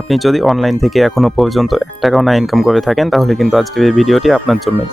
আপনি যদি অনলাইন থেকে এখনও পর্যন্ত এক টাকাও না ইনকাম করে থাকেন, তাহলে কিন্তু আজকের এই ভিডিওটি আপনার জন্যই।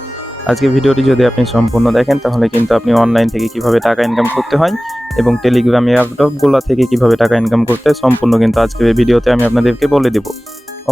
আজকে ভিডিওটি যদি আপনি সম্পূর্ণ দেখেন, তাহলে কিন্তু আপনি অনলাইন থেকে কীভাবে টাকা ইনকাম করতে হয় এবং টেলিগ্রাম অ্যাপটপগুলো থেকে কীভাবে টাকা ইনকাম করতে হয়, সম্পূর্ণ কিন্তু আজকের এই ভিডিওতে আমি আপনাদেরকে বলে দেব।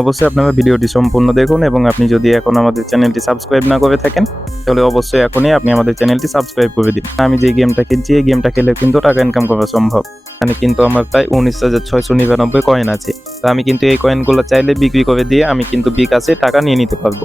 অবশ্যই আপনারা ভিডিওটি সম্পূর্ণ দেখুন এবং আপনি যদি এখন আমাদের চ্যানেলটি সাবস্ক্রাইব না করে থাকেন, তাহলে অবশ্যই এখনই আপনি আমাদের চ্যানেলটি সাবস্ক্রাইব করে দিন। আমি যে গেমটা খেলছি, এই গেমটা খেলে কিন্তু টাকা ইনকাম করা সম্ভব। এখানে কিন্তু আমার প্রায় উনিশ হাজার ছয়শো নিরানব্বই কয়েন আছে। তো আমি কিন্তু এই কয়েনগুলো চাইলে বিক্রি করে দিয়ে আমি কিন্তু বিকাশে টাকা নিয়ে নিতে পারব।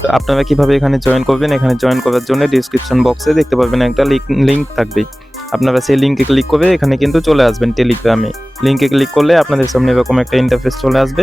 তো আপনারা কীভাবে এখানে জয়েন করবেন? এখানে জয়েন করার জন্য ডিসক্রিপশন বক্সে দেখতে পারবেন একটা লিঙ্ক থাকবে। আপনারা সেই লিঙ্কে ক্লিক করে এখানে কিন্তু চলে আসবেন টেলিগ্রামে লিঙ্কে ক্লিক করলে আপনাদের সামনে এরকম একটা ইন্টারফেস চলে আসবে।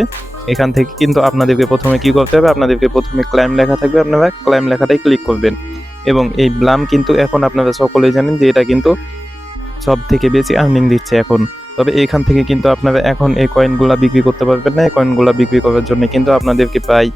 এখান থেকে কিন্তু আপনাদেরকে প্রথমে কি করতে হবে? আপনাদেরকে প্রথমে ক্লাইম লেখা থাকবে। আপনারা ক্লাইম লেখাটাই ক্লিক করবেন। এবং এই ব্লাম কিন্তু এখন আপনারা সকলেই জানেন যে এটা কিন্তু সব থেকে বেশি আর্নিং দিচ্ছে এখন। তবে এখান থেকে কিন্তু আপনারা এখন এই কয়েনগুলো বিক্রি করতে পারবেন না। এই কয়েনগুলো বিক্রি করার জন্য কিন্তু আপনাদেরকে প্রায়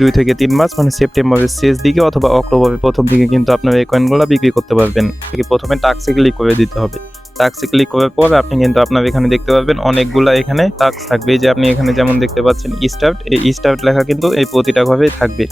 দুই থেকে তিন মাস মানে সেপ্টেম্বরের শেষ দিকে অথবা অক্টোবরের প্রথম দিকে কিন্তু আপনারা এই কয়েনগুলো বিক্রি করতে পারবেন। প্রথমে টাক্সে ক্লিক করে দিতে হবে। টাক্সে ক্লিক করার পর আপনি কিন্তু আপনার এখানে দেখতে পারবেন অনেকগুলা এখানে টাক্স থাকবে। যে আপনি এখানে যেমন দেখতে পাচ্ছেন স্টার্ট এই স্টার্ট লেখা কিন্তু এই প্রতিটা ভাবেই থাকবে।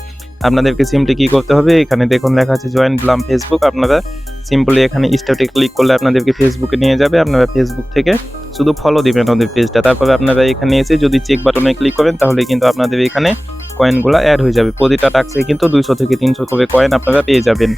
আপনাদেরকে সিমটি কি করতে হবে? এখানে দেখুন লেখা আছে জয়েন ব্লাম ফেসবুক আপনারা সিম্পলি এখানে স্টার্টে ক্লিক করলে আপনাদেরকে ফেসবুকে নিয়ে যাবে, আপনারা ফেসবুক থেকে শুধু ফলো দিবেন ওদের পেজটা তারপরে আপনারা এখানে এসে যদি চেক বাটনে ক্লিক করেন, তাহলে কিন্তু আপনাদের এখানে কয়েনগুলো অ্যাড হয়ে যাবে। প্রতিটা টাক্সে কিন্তু দুইশো থেকে তিনশো করে কয়েন আপনারা পেয়ে যাবেন।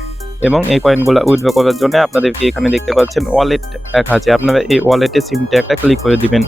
এবং এই কয়েনগুলো উইথড্র করার জন্য আপনাদেরকে এখানে দেখতে পাচ্ছেন ওয়ালেট লেখা আছে। আপনারা এই ওয়ালেটে সিমটা একটা ক্লিক করে দিবেন।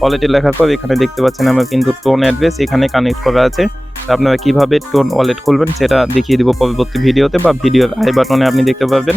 ওয়ালেটে লেখার পর এখানে দেখতে পাচ্ছেন আমার কিন্তু টোন অ্যাড্রেস এখানে কানেক্ট করা আছে। আপনারা কীভাবে টোন ওয়ালেট খুলবেন সেটা দেখিয়ে দিব পরবর্তী ভিডিওতে বা ভিডিওর আই বাটনে আপনি দেখতে পাবেন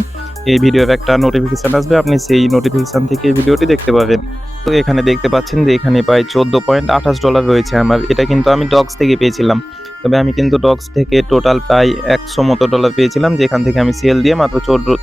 এই ভিডিওর একটা নোটিফিকেশান আসবে, আপনি সেই নোটিফিকেশান থেকে ভিডিওটি দেখতে পাবেন তো এখানে দেখতে পাচ্ছেন যে এখানে প্রায় চোদ্দ পয়েন্ট আঠাশ ডলার রয়েছে আমার। এটা কিন্তু আমি ডগস থেকে পেয়েছিলাম। তবে আমি কিন্তু ডগস থেকে টোটাল প্রায় একশো মতো ডলার পেয়েছিলাম, যেখান থেকে আমি সেল দিয়ে মাত্র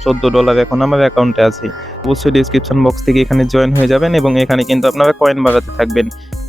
চোদ্দ ডলার এখন আমার অ্যাকাউন্টে আছে। অবশ্যই ডিসক্রিপশন বক্স থেকে এখানে জয়েন হয়ে যাবেন এবং এখানে কিন্তু আপনারা কয়েন বাড়াতে থাকবেন।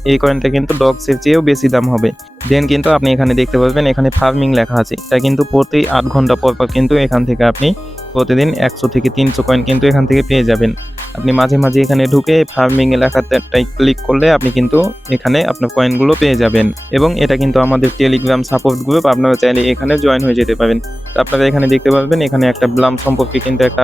এই কয়েনটা কিন্তু ডগসের চেয়েও বেশি দাম হবে। দেন কিন্তু আপনি এখানে দেখতে পাবেন এখানে ফার্মিং লেখা আছে। এটা কিন্তু প্রতি আট ঘণ্টা পর পর কিন্তু এখান থেকে আপনি প্রতিদিন একশো থেকে তিনশো কয়েন কিন্তু এখান থেকে পেয়ে যাবেন। আপনি মাঝে মাঝে এখানে ঢুকে ফার্মিং এলাকাটাই ক্লিক করলে আপনি কিন্তু এখানে আপনার কয়েনগুলো পেয়ে যাবেন। এবং এটা কিন্তু আমাদের টেলিগ্রাম সাপোর্ট গ্রুপ আপনারা চাইলে এখানে জয়েন হয়ে যেতে পারেন। আপনারা এখানে দেখতে পারবেন, এখানে একটা ব্লাম সম্পর্কে কিন্তু একটা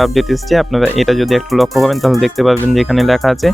আপডেট এসছে। আপনারা এটা যদি একটু লক্ষ্য করেন, তাহলে দেখতে পারবেন যে এখানে লেখা আছে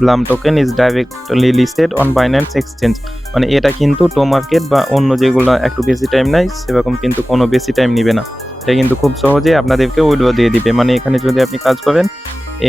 Blum token is directly listed on Binance exchange মানে এটা কিন্তু টো মার্কেট বা অন্য যেগুলো একটু বেশি টাইম নেয়, সেরকম কিন্তু কোনো বেশি টাইম নেবে না। এটা কিন্তু খুব সহজে আপনাদেরকে উইড্রো দিয়ে দিবে। মানে এখানে যদি আপনি কাজ করেন,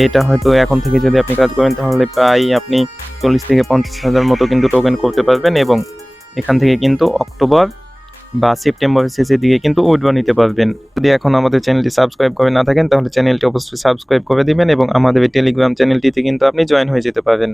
এটা হয়তো এখন থেকে যদি আপনি কাজ করেন, তাহলে প্রায় আপনি চল্লিশ থেকে পঞ্চাশ হাজার মতো কিন্তু টোকেন করতে পারবেন এবং এখান থেকে কিন্তু অক্টোবর বা সেপ্টেম্বরের শেষের দিকে কিন্তু উইড্রো নিতে পারবেন। যদি এখন আমাদের চ্যানেলটি সাবস্ক্রাইব করে না থাকেন, তাহলে চ্যানেলটি অবশ্যই সাবস্ক্রাইব করে দিবেন এবং আমাদের টেলিগ্রাম চ্যানেলটিতে কিন্তু আপনি জয়েন হয়ে যেতে পারেন